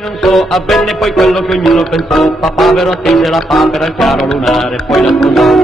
Non so, avvenne poi quello che ognuno pensò, papavero attese la papera al chiaro lunare, poi la sposò.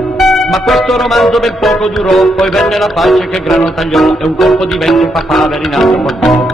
Ma questo romanzo ben poco durò, poi venne la pace che grano tagliò, e un colpo di vento il papavero in alto portò.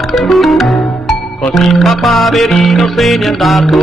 Così papaverino se n'è andato,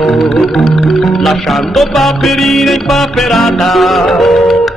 lasciando paperina impapperata.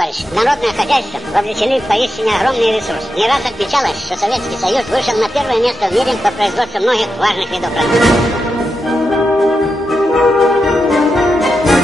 Товарищи, народное хозяйство вовлечены в поистине огромный ресурс. Не раз отмечалось, что Советский Союз вышел на первое место в мире по производству многих важных видов продуктов.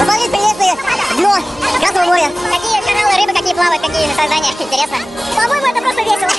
Пополнить приветствие дно Красного моря. Какие кораллы, рыбы, какие плавают, какие создания. Интересно. По-моему, это просто весело.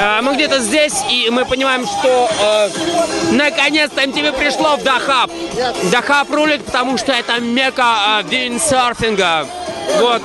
Э, Мы где-то здесь, и мы понимаем, что э, наконец-то MTV пришло в Дахаб. Дахаб рулит, потому что это мека э, виндсерфинга. Вот.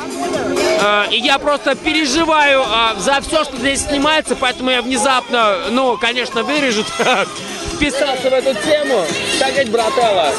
Э, и я просто переживаю э, за все, что здесь снимается, поэтому я внезапно, ну, конечно, вырежут, вписался в эту тему. Так ведь, брателло?